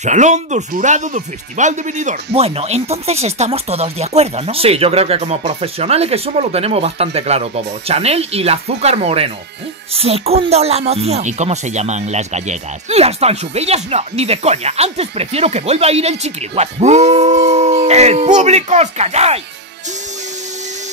Salón do Xurado do Festival de Benidorm. Bueno, entonces estamos todos de acuerdo, ¿no? Sí, yo creo que como profesionales que somos lo tenemos bastante claro todo. Chanel y el azúcar moreno. ¿eh? Secundo la moción. Mm, ¿Y cómo se llaman las gallegas? Las tansugueras no, ni de coña. Antes prefiero que vuelva a ir el chiquiliguate. ¡El público os calláis!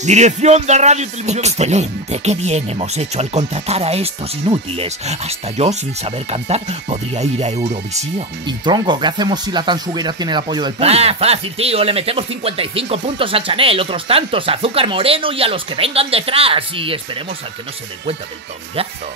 Dirección de Radio y Televisión. Excelente, qué bien hemos hecho al contratar a estos inútiles. Hasta yo, sin saber cantar, podría ir a Eurovisión. Y tronco, ¿qué hacemos si la tansuguera tiene el apoyo del público? Ah, fácil, tío. Le metemos 55 puntos al Chanel, otros tantos a Azúcar Moreno y a los que vengan detrás. Y esperemos al que no se dé cuenta del tongazo.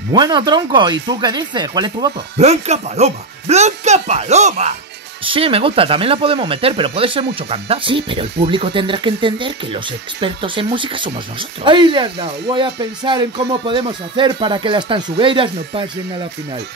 Bueno, tronco, ¿y tú qué dices? ¿Cuál es tu voto? Blanca Paloma, Blanca Paloma. Sí, me gusta, también la podemos meter, pero puede ser mucho cantar. Sí, pero el público tendrá que entender que los expertos en música somos nosotros. Ahí le has dado. Voy a pensar en cómo podemos hacer para que las tansugueiras no pasen a la final.